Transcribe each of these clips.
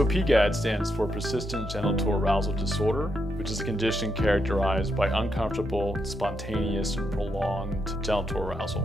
So PGAD stands for Persistent Genital Arousal Disorder, which is a condition characterized by uncomfortable, spontaneous, and prolonged genital arousal.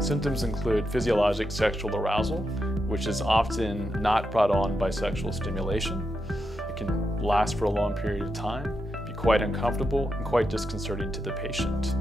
Symptoms include physiologic sexual arousal, which is often not brought on by sexual stimulation. It can last for a long period of time, be quite uncomfortable, and quite disconcerting to the patient.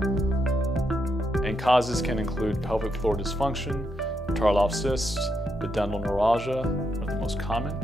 And causes can include pelvic floor dysfunction, Tarlov cysts, pudendal neuralgia are the most common.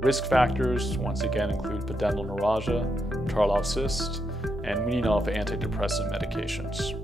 Risk factors, once again, include pudendal neuralgia, Tarlov cyst, and weaning off antidepressant medications.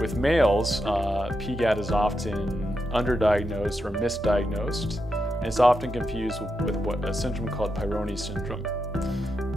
With males, uh, PGAD is often underdiagnosed or misdiagnosed, and it's often confused with, what a syndrome called Peyronie syndrome.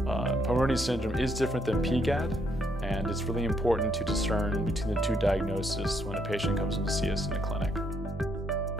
Uh, syndrome is different than PGAD, and it's really important to discern between the two diagnoses when a patient comes in to see us in the clinic.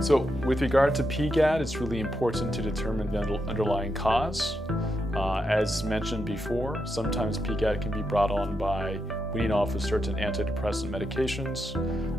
So with regard to PGAD, it's really important to determine the underlying cause. Uh, as mentioned before, sometimes PGAD can be brought on by weaning off of certain antidepressant medications.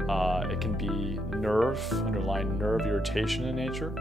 Uh, it can be nerve, underlying nerve irritation in nature,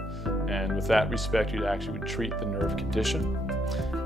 and with that respect, you'd actually would treat the nerve condition.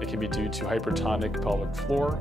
It can be due to hypertonic pelvic floor,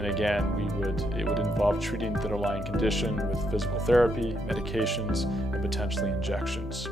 and again, we would it would involve treating the underlying condition with physical therapy, medications, and potentially injections.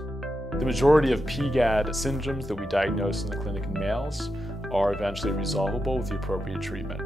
The majority of PGAD syndromes that we diagnose in the clinic in males are eventually resolvable with the appropriate treatment.